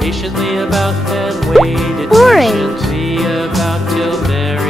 patiently about and waited patiently about till Mary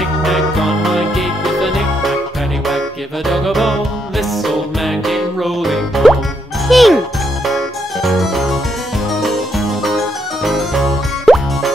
knick-knack on my gate with a knick-knack. Give a dog a bone, this old man came rolling home. Pink.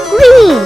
Green.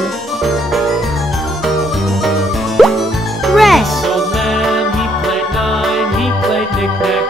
Red. This old man, he played nine. He played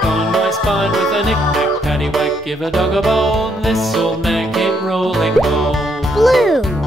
on my spine with a paddywhack. Give a dog a bone, this old man came rolling home. Blue.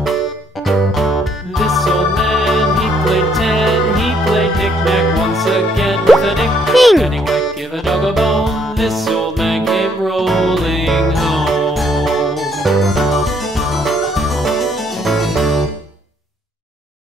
Paddywhack, give a dog a bone. This old